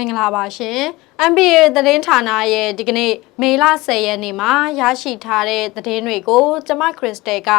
င်္ဂလာပါရှင် MBA သတင်းဌာနရဲ့ဒီကနေ့မေလ10ရက်နေ့မှာရရှိထားတဲ့သတင်းတွေကိုကျမခရစ်စတယ်က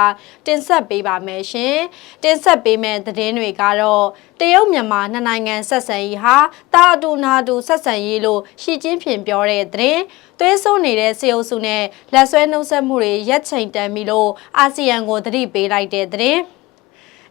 တင်ဆက်ပေးပါမယ်ရှင်တင်ဆက်ပေးမယ့်သတင်းတွေကတော့တရုတ်မြန်မာနှစ်နိုင်ငံဆက်ဆံရေးဟာတာအတူနာတူဆက်ဆံရေးလို့ရှီကျင်းဖြင်ပြောတဲ့သတင်းသွေးဆိုးနေတဲ့စေအုပ်စုနဲ့လက်ဆွဲနှုတ်ဆက်မှုတွေရက်ချိန်တန်ပြီလို့အာဆီယံကိုသတိပေးလိုက်တဲ့သတင်း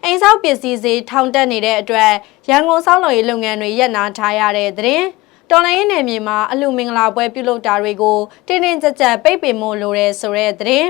အိမ်ဆောက်ပစ္စည်းဈေးထောင်တက်နေတဲ့အတွက်ရန်ကုန်ဆောက်လုပ်ရေးလုပ်ငန်းတွေရပ်နားထားရတဲ့သတင်းတော်လိုင်းနယ်မြေမှာအလူမင်္ဂလာပွဲပြုလုပ်တာတွေကိုတင်းတင်းကြပ်ကြပ်ပိတ်ပင်မို့လိုတဲ့ဆိုတဲ့သတင်း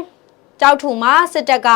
ကြောက်ထူမှာစစ်တပ်က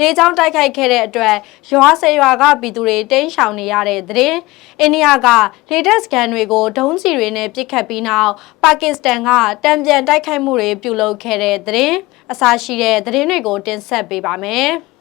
လေကြောင်းတိုက်ခိုက်ခဲ့တဲ့အတွက်ရွာစေရွာကပြည်သူတွေတိမ်းရှောင်နေရတဲ့သတင်းအိန္ဒိယကလေတပ်စကန်တွေကိုဒုံးကျည်တွေနဲ့ပစ်ခတ်ပြီးနောက်ပါကစ္စတန်ကတံပြန်တိုက်ခိုက်မှုတွေပြုလုပ်ခဲ့တဲ့သတင်းအစားရှိတဲ့သတင်းတွေကိုတင်ဆက်ပေးပါမယ်။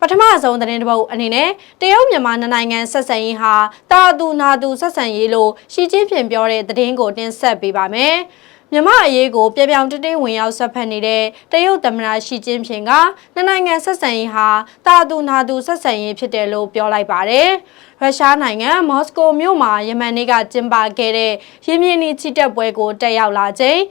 ပထမဆုံးသတင်းတစ်ပုဒ်အနေနဲ့တရုတ်မြန်မာနိုင်ငံဆက်ဆံရေးဟာတာတူနာတူဆက်ဆံရေးလို့ရှီကျင်းဖြင်ပြောတဲ့သတင်းကိုတင်ဆက်ပေးပါမယ်။မြမအရေးကိုပြပြောင်တတိဝင်ရောက်ဆက်ဖက်နေတဲ့တရုတ်သမ္မတရှီကျင်းဖြင်ကနှစ်နိုင်ငံဆက်ဆံရေးဟာတာတူနာတူဆက်ဆံရေးဖြစ်တယ်လို့ပြောလိုက်ပါတယ်။ရုရှားနိုင်ငံမော်စကိုမြို့မှာယမန်နေ့ကကျင်းပခဲ့တဲ့ရင်းမြစ်နီချီတက်ပွဲကိုတက်ရောက်လာချိန်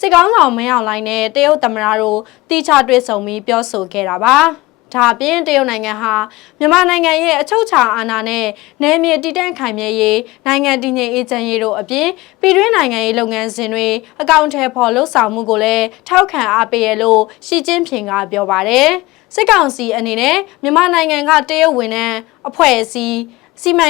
စစ်ကောင်းဆောင်မင်းအောင်လှိုင်နဲ့တရုတ်သမ္မတတို့တီချတွေ့ဆုံပြီးပြောဆိုခဲ့တာပါ။ ဒါအပြင်တရုတ်နိုင်ငံဟာမြန်မာနိုင်ငံရဲ့အချုပ်အခြာအာဏာနဲ့နယ်မြေတည်တံ့ခိုင်မြဲရေးနိုင်ငံတည်ငြိမ်အေးချမ်းရေးတို့အပြင်ပြည်တွင်းနိုင်ငံရေးလုပ်ငန်းစဉ်တွေအကောင့်ထဲပေါ်လှုပ်ဆောင်မှုကိုလည်းထောက်ခံအားပေးရလို့ရှီကျင်းဖြင်ကပြောပါတယ်စစ်ကောင်စီအနေနဲ့မြန်မာနိုင်ငံကတရုတ်ဝန်ထမ်းအဖွဲ့အစည်း စီမံ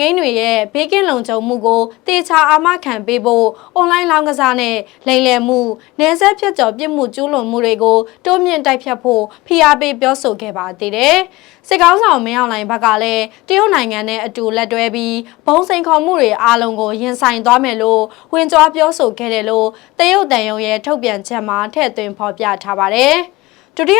ကိန်းတွေရဲ့ဘေးကင်းလုံခြုံမှုကိုတေချာအာမခံပေးဖို့အွန်လိုင်းလောင်းကစားနဲ့လိမ်လည်မှုနယ်စပ်ဖြတ်ကျော်ပြစ်မှုကျူးလွန်မှုတွေကိုတိုးမြင့်တိုက်ဖြတ်ဖို့ဖိအားပေးပြောဆိုခဲ့ပါသေးတယ်။စစ်ကောင်းဆောင်မင်းအောင်လှိုင်ဘက်ကလည်းတရုတ်နိုင်ငံနဲ့အတူလက်တွဲပြီးဘုံစိန်ခေါ်မှုတွေအားလုံးကိုရင်ဆိုင်သွားမယ်လို့ဝင်ကြွားပြောဆိုခဲ့တယ်လို့တရုတ်တန်ယုံရဲ့ထုတ်ပြန်ချက်မှာထည့်သွင်းဖော်ပြထားပါတယ်။ ဒုတိ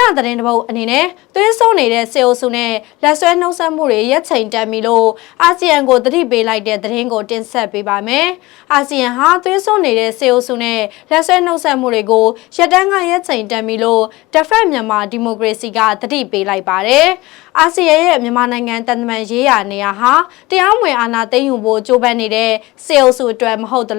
ယသတင်းတစ်ပုဒ်အနေနဲ့သွေးဆိုးနေတဲ့စေအိုစုနဲ့လက်ဆွဲနှုတ်ဆက်မှုတွေရက်ချိန်တက်ပြီလို့အာဆီယံကိုသတိပေးလိုက်တဲ့သတင်းကိုတင်ဆက်ပေးပါမယ်။အာဆီယံဟာသွေးဆိုးနေတဲ့စေအိုစုနဲ့လက်ဆွဲနှုတ်ဆက်မှုတွေကိုရက်တန်းကရက်ချိန်တက်ပြီလို့ဒက်ဖက်မြန်မာဒီမိုကရေစီကသတိပေးလိုက်ပါတယ်။အာဆီယံရဲ့မြန်မာနိုင်ငံတန်တမန်ရေးရာနေရာဟာတရားမဝင်အာဏာသိမ်းယူဖို့ကြိုးပမ်းနေတဲ့စေအိုစုအတွက်မဟုတ်သ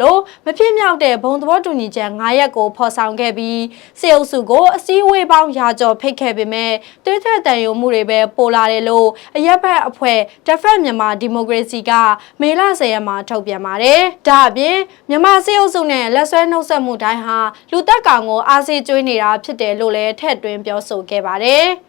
လိုမဖြစ်မြောက်တဲ့ဘုံသဘောတူညီချက်9ရက်ကိုဖော်ဆောင်ခဲ့ပြီးစေအိုစုကိုအစည်းအဝေးပေါင်းရာကျော်ဖိတ်ခဲ့ပေမဲ့တွဲထက်တန်ယုံမှုတွေပဲပိုလာတယ်လို့အရက်ဘက်အဖွဲ့တက်ဖက်မြန်မာဒီမိုကရေစီကမေလ10ရက်မှာထုတ်ပြန်ပါတယ်။ဒါအပြင်မြန်မာစေအုပ်စုနဲ့လက်ဆွဲနှုတ်ဆက်မှုတိုင်းဟာလူသက်ကောင်ကိုအားစေးကျွေးနေတာဖြစ်တယ်လို့လည်းထည့်သွင်းပြောဆိုခဲ့ပါတယ်။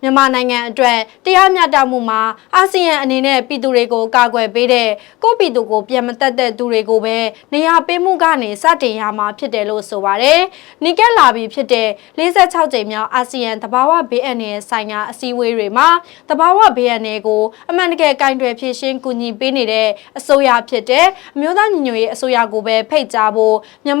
မြန်မာနိုင်ငံအတွက်တရားမျှတမှုမှာအာဆီယံအနေနဲ့ပြည်သူတွေကိုကာကွယ်ပေးတဲ့ကိုပြည်သူကိုပြန်မတက်တဲ့သူတွေကိုပဲနေရာပေးမှုကနေစတင်ရမှာဖြစ်တယ်လို့ဆိုပါတယ်။နီကက်လာပြီးဖြစ်တဲ့46ကြိမ်မြောက်အာဆီယံတဘာဝဘေးအန္တရာယ်ဆိုင်ရာအစည်းအဝေးတွေမှာတဘာဝဘေးအန္တရာယ်ကိုအမှန်တကယ်ကင်တွယ်ဖြည့်ရှင်းကူညီပေးနေတဲ့အစိုးရဖြစ်တဲ့အမျိုးသားညီညွတ်ရေးအစိုးရကိုပဲဖိတ်ကြားဖို့မြန်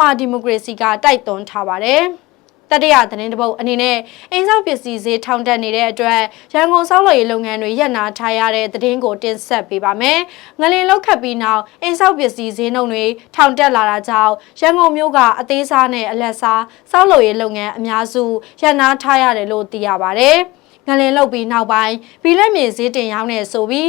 မာဒီမိုကရေစီကတိုက်တွန်းထားပါတယ်။ တတိယသတင်းတစ်ပုဒ်အနေနဲ့အိမ်ဆောက်ပစ္စည်းဈေးထောင်တက်နေတဲ့အတွက်ရန်ကုန်ဆောက်လုပ်ရေးလုပ်ငန်းတွေရပ်နာထားရတဲ့သတင်းကိုတင်ဆက်ပေးပါမယ်။ငလင်လောက်ခတ်ပြီးနောက်အိမ်ဆောက်ပစ္စည်းဈေးနှုန်းတွေထောင်တက်လာတာကြောင့်ရန်ကုန်မြို့ကအသေးစားနဲ့အလက်စားဆောက်လုပ်ရေးလုပ်ငန်းအများစုရပ်နာထားရတယ်လို့သိရပါဗျ။ ငလင်လုတ်ပြီးနောက်ပိုင်းဘီလက်မြေဈေးတင်ရောင်းနေဆိုပြီး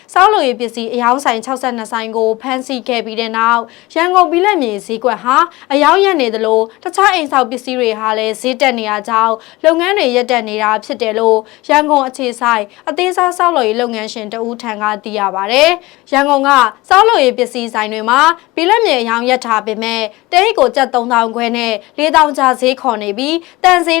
စောက်လိုရေးပစ္စည်းအယောင်းဆိုင်62ဆိုင်ကိုဖမ်းဆီးခဲ့ပြီးတဲ့နောက်ရန်ကုန်ဘီလက်မြေဈေးကွက်ဟာအယောင်းရက်နေသလိုတခြားအိမ်ဆောက်ပစ္စည်းတွေဟာလည်းဈေးတက်နေရကြောင်းလုပ်ငန်းတွေရပ်တက်နေတာဖြစ်တယ်လို့ရန်ကုန်အခြေဆိုင်အသေးစားစောက်လိုရေးလုပ်ငန်းရှင်တဦးထံကသိရပါဗျ။ရန်ကုန်ကစောက်လိုရေးပစ္စည်းဆိုင်တွေမှာဘီလက်မြေအယောင်းရက်ထားပေမဲ့တဲဟိကိုကျပ်3000ခွဲနဲ့4000ကျဈေးခေါ်နေပြီးတန်ဈေး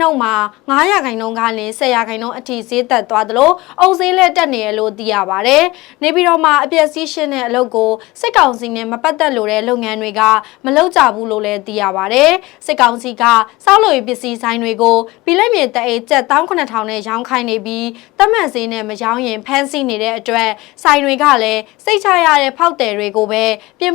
နှုန်းမှာ900ခိုင်နှုန်းကနေ1000ခိုင်နှုန်းအထိဈေးသက်သွားသလိုအုပ်ဈေးလည်းတက်နေရလို့သိရပါတယ်။နေပြည်တော်မှာအပျက်စီးရှင်းတဲ့အလုပ်ကိုစစ်ကောင်စီနဲ့မပတ်သက်လို့တဲ့လုပ်ငန်းတွေကမလုပ်ကြဘူးလို့လည်းသိရပါတယ်။စစ်ကောင်စီကစောက်လို့ပစ္စည်းဆိုင်တွေကိုပြည်လက်မြေတအေးကျပ်19000နဲ့ရောင်းခိုင်းနေပြီးတတ်မှတ်ဈေးနဲ့မရောင်းရင်ဖမ်းဆီးနေတဲ့အတွက်ဆိုင်တွေကလည်းစိတ်ချရတဲ့ဖောက်တယ်တွေကိုပဲပြင်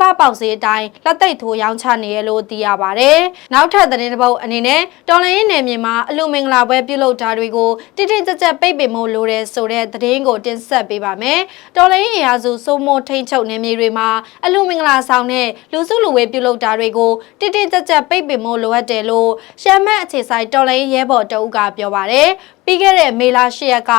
ပပေါက်ဈေးအတိုင်းလက်သိပ်ထိုးရောင်းချနေရလို့သိရပါတယ်။နောက်ထပ်သတင်းတစ်ပုဒ်အနေနဲ့တော်လိုင်းနယ်မြေမှာအလူမင်္ဂလာပွဲပြုလုပ်တာတွေကိုတိတိကျကျပိတ်ပင်မှုလိုတယ်ဆိုတဲ့သတင်းကိုတင်ဆက်ပေးပါမယ်။တော်လိုင်းအင်အားစုစိုးမိုးထိန်ချုပ်နေမြေတွေမှာအလူမင်္ဂလာဆောင်တဲ့လူစုလူဝေးပြုလုပ်တာတွေကိုတိတိကျကျပိတ်ပင်မှုလိုအပ်တယ်လို့ရှမ်းမတ်အခြေဆိုင်တော်လိုင်းရဲဘော်တအုပ်ကပြောပါတယ်။ပြီးခဲ့တဲ့မေလ10ရက်က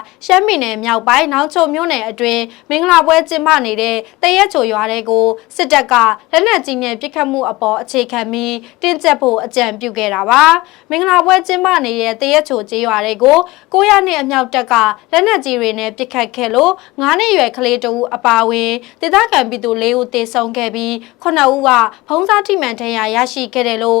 ရှမ်းပြည်နယ်မြောက်ပိုင်းနောက်ချုံမြို့နယ်အတွင်းမင်္ဂလာပွဲကျင်းပနေတဲ့တရက်ချိုရွာတွေကိုစစ်တပ်ကလက်နက်ကြီးနဲ့ပစ်ခတ်မှုအပေါ်အခြေခံပြီးတင်းကျပ်ဖို့အကြံပြုခဲ့တာပါမင်္ဂလာပွဲကျင်းပနေတဲ့တရက်ချိုကျေးရွာတွေကို900နှစ်အမြောက်တပ်ကလက်နက်ကြီးတွေနဲ့ပစ်ခတ်ခဲ့လို့9နှစ်ရွယ်ကလေးတဦးအပါအဝင်ဒေသခံပြည်သူ၄ဦးသေဆုံးခဲ့ပြီး9ဦးကဖုံးစားထိမှန်ထဏ်ရာရရှိခဲ့တယ်လို့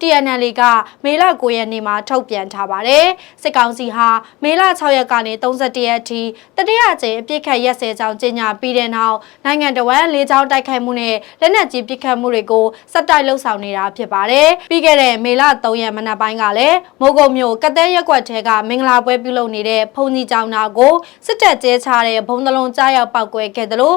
TNL ကမေလ9ရက်နေ့မှာထုတ်ပြန်ထားပါတယ်စစ်ကောင်စီဟာမေလ6ရက်ကနေ31ရက်အထိတတိယအကြိမ်အပြစ်ခတ်ရက်စဲကြောင်းကြေညာပြီးတဲ့နောက်နိုင်ငံတော်ဝန်လေးချောင်းတိုက်ခိုက်မှုနဲ့လက်နက်ကြီးပစ်ခတ်မှုတွေကိုစက်တိုက်လှုပ်ဆောင်နေတာဖြစ်ပါတယ်ပြီးခဲ့တဲ့မေလ3ရက်မနက်ပိုင်းကလည်းမိုးကုံမြို့ကတဲ့ရက်ကွက်ထဲကမင်္ဂလာပွဲပြုလုပ်နေတဲ့ဖုန်ကြီးကျောင်းသားကိုစစ်တပ်ကျဲချတဲ့ဘုံတလုံးကြားရောက်ပောက်ကွဲခဲ့တယ်လို့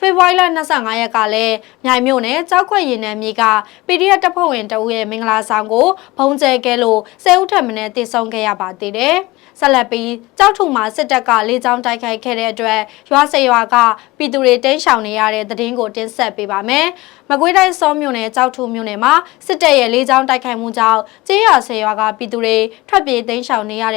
ဖေဖော်ဝါရီလ25ရက်ကလည်းမြိုင်မြို့နယ်ကြောက်ခွက်ရင်နယ်မြေက PDF တပ်ဖွဲ့ဝင်တဦးရဲ့မင်္ဂလာဆောင်ကိုဘုံကျဲခဲ့လို့ဆဲဦးထက်မင်းတည်ဆုံးခဲ့ရပါသေးတယ်။ ဆက်လက်ပြီးကြောက်ထုမှာစစ်တပ်ကလေကြောင်းတိုက်ခိုက်ခဲ့တဲ့အတွက်ရွာစေရွာကပြည်သူတွေတိမ်းရှောင်နေရတဲ့သတင်းကိုတင်ဆက်ပေးပါမယ်။ မကွေးတိုင်းစောမြို့နယ်ကြောက်ထုမြို့နယ်မှာစစ်တပ်ရဲ့လေကြောင်းတိုက်ခိုက်မှုကြောင့်ကျေးရွာစေရွာကပြည်သူတွေထွက်ပြေးတိမ်းရှောင်နေရတ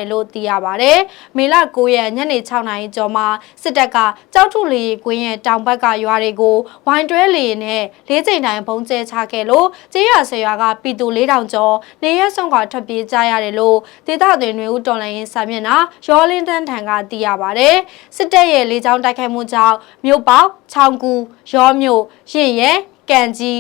ယ်လို့သိရပါဗျ။မေလ9ရက်ညနေ6နာရီကျော်မှာစစ်တပ်ကကြောက်ထုလေကွင်းရဲ့တောင်ဘက်ကရွာတွေကိုဝိုင်းတွဲလေနဲ့လေးချိန်တိုင်းပုံကျဲချခဲ့လို့ကျေးရွာစေရွာကပြည်သူ4000ကျော်နေရက်ဆုံးကထွက်ပြေးကြရတယ်လို့ဒေသတွင်တွေဦးတော်လိုင်းရင်စာမျက်နှာရောလင်းတန်းထံကသိရပါဗျ။စစ်တပ်ရဲ့လေကြောင်းတိုက်ခိုက်မှုကြောင့်မြို့ပေါက်ချောင်းကူရောမြို့ရင်ရဲ ကံကြီး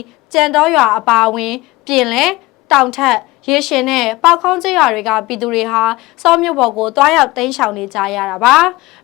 ကြံတော်ရွာအပါအဝင် ပြင်လဲတောင်ထက်ရေရှင်နဲ့ပေါခေါင်းကျရွာတွေကပြည်သူတွေဟာစောမြို့ပေါ်ကိုတွားရောက်တိမ်းရှောင်နေကြရတာပါ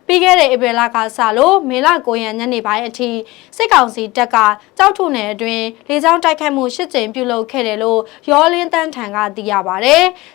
ပြီးခဲ့တဲ့ဧပြီလကစလို့မေလ9ရက်ညနေပိုင်းအထိစစ်ကောင်စီတပ်ကကြောက်ထုနယ်အတွင်းလေကြောင်းတိုက်ခိုက်မှု၈ကြိမ်ပြုလုပ်ခဲ့တယ်လို့ရောလင်းတန်းထံကသိရပါဗျ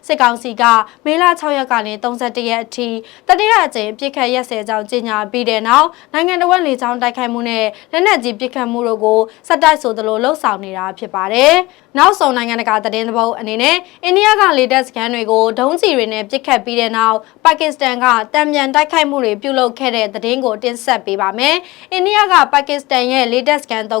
စစ်ကောင်စီကမေလ6ရက်ကနေ31ရက်အထိတတိယအကြိမ်ပြစ်ခတ်ရက်စဲကြောင်းကြေညာပြီးတဲ့နောက်နိုင်ငံတော်ဝန်လေကြောင်းတိုက်ခိုက်မှုနဲ့လက်နက်ကြီးပစ်ခတ်မှုတို့ကိုစက်တိုက်ဆိုသလိုလှုပ်ဆောင်နေတာဖြစ်ပါတယ်နောက်ဆုံးနိုင်ငံတကာသတင်းသဘောအနေနဲ့အိန္ဒိယကလေတပ်စခန်းတွေကိုဒုံးကျည်တွေနဲ့ပစ်ခတ်ပြီးတဲ့နောက်ပါကစ္စတန်ကတံပြန်တိုက်ခိုက်မှုတွေပြုလုပ်ခဲ့တဲ့သတင်းကိုတင်ဆက်ပေးပါမယ်။အိန္ဒိယကပါကစ္စတန်ရဲ့လေတပ်စခန်း၃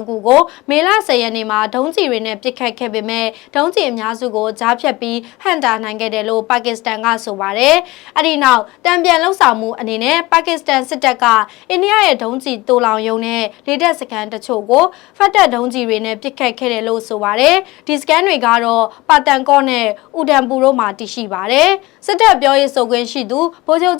ခုကိုမေလ10ရက်နေ့မှာဒုံးကျည်တွေနဲ့ပစ်ခတ်ခဲ့ပေမဲ့ဒုံးကျည်အများစုကိုကြားဖြတ်ပြီးဟန်တာနိုင်ခဲ့တယ်လို့ပါကစ္စတန်ကဆိုပါတယ်။အဲဒီနောက်တံပြန်လှုပ်ဆောင်မှုအနေနဲ့ပါကစ္စတန်စစ်တပ်ကအိန္ဒိယရဲ့ဒုံးကျည်တိုးလောင်ယုံနဲ့လေတပ်စခန်းတချို့ကိုဖတ်တက်ဒုံးကျည်တွေနဲ့ပစ်ခတ်ခဲ့တယ်လို့ဆိုပါတယ်။ဒီစကန်တွေကတော့ပါတန်ကော့နဲ့ဥဒံပူတို့မှာတည်ရှိပါတယ်။စစ်တပ်ပြောရေးဆိုခွင့်ရှိသူဗိုလ်ချုပ်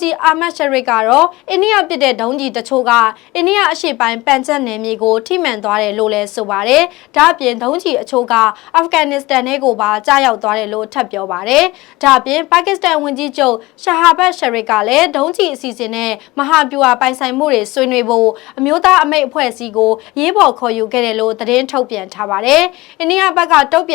ကြီးအာမတ်ရှရစ်ကတော့အိန္ဒိယပြည်တဲ့ဒုံးကြီးတချို့ကအိန္ဒိယအရှေ့ပိုင်းပန်ချက်နယ်မြေကိုထိမှန်သွားတယ်လို့လည်းဆိုပါတယ်။ဒါ့အပြင်ဒုံးကြီးအချို့ကအာဖဂန်နစ္စတန်နဲ့ကိုပါကြားရောက်သွားတယ်လို့ထပ်ပြောပါတယ်။ဒါ့အပြင်ပါကစ္စတန်ဝန်ကြီးချုပ်ရှာဟာဘတ်ရှရစ်ကလည်းဒုံးကြီးအစီအစဉ်နဲ့မဟာဗျူဟာပိုင်ဆိုင်မှုတွေဆွေးနွေးဖို့အမျိုးသားအမိတ်အဖွဲ့အစည်းကိုရေးပေါ်ခေါ်ယူခဲ့တယ်လို့သတင်းထုတ်ပြန်ထားပါတယ်။အိန္ဒိယဘက်ကတုတ်ပြ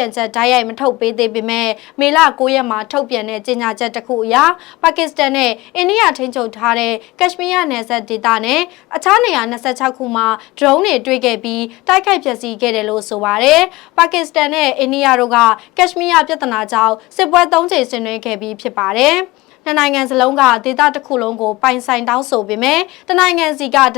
န်ချက်ဓာတ်ရိုက်မထုတ်ပေးသေးပေမဲ့မေလ9ရက်မှာထုတ်ပြန်တဲ့ကြေညာချက်တစ်ခုအရပါကစ္စတန်နဲ့အိန္ဒိယထိန်းချုပ်ထားတဲ့ကက်ရှ်မီးယားနယ်စပ်ဒေသနဲ့အခြားနေရာ26ခုမှာ drone တွေတွေ့ခဲ့ပြီးတိုက်ခိုက်ဖျက်ဆီးခဲ့တယ်လို့ဆိုပါတယ်။ပါကစ္စတန်နဲ့အိန္ဒိယတို့ကကက်ရှ်မီးယားပြည်ထနာကြောင့်စစ်ပွဲ၃ချိန်ဆင်နွှဲခဲ့ပြီးဖြစ်ပါတယ်။နှစ်နိုင်ငံစလုံးကဒေသတစ်ခုလုံးကိုပိုင်ဆိုင်တောင်းဆိုပေမဲ့တနိုင်ငံစီကတ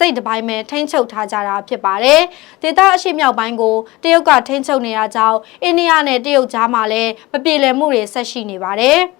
စိမ့်တစ်ပိုင်းပဲထိန်းချုပ်ထားကြတာဖြစ်ပါတယ်။ဒေသအရှိမြောက်ပိုင်းကိုတရုတ်ကထိန်းချုပ်နေတာကြောင့်အိန္ဒိယနဲ့တရုတ်ကြားမှာလည်းမပြေလည်မှုတွေဆက်ရှိနေပါတယ်။